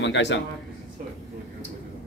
把门盖上。测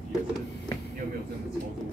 你有没有真的操作？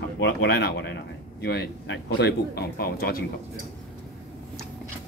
好，我来我来拿，我来拿，因为来后退一步，帮我帮我抓镜头。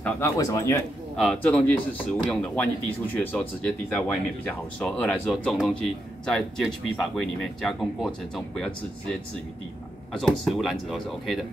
好，那为什么？因为呃，这东西是食物用的，万一滴出去的时候，直接滴在外面比较好收。二来说，这种东西在 GHP 法规里面加工过程中不要置直接置于地板，那这种食物篮子都是 OK 的。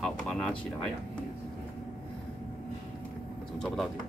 好，把它拿起来。哎呀，我怎么抓不到点？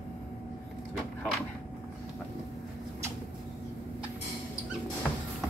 好。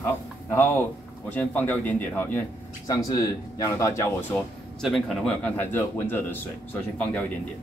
好，然后我先放掉一点点哈，因为上次杨老大教我说，这边可能会有刚才热温热的水，所以先放掉一点点。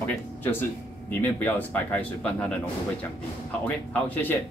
OK，就是里面不要是白开水，不然它的浓度会降低。好，OK，好，谢谢。